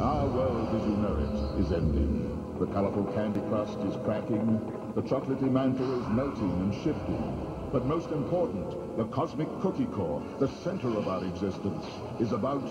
Our world as you know it is ending. The colorful candy crust is cracking. The chocolatey mantle is melting and shifting. But most important, the cosmic cookie core, the center of our existence, is about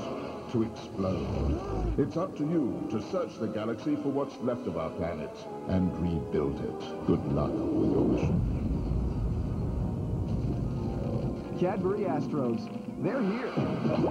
to explode. It's up to you to search the galaxy for what's left of our planet and rebuild it. Good luck with your mission. Cadbury Astros. They're here.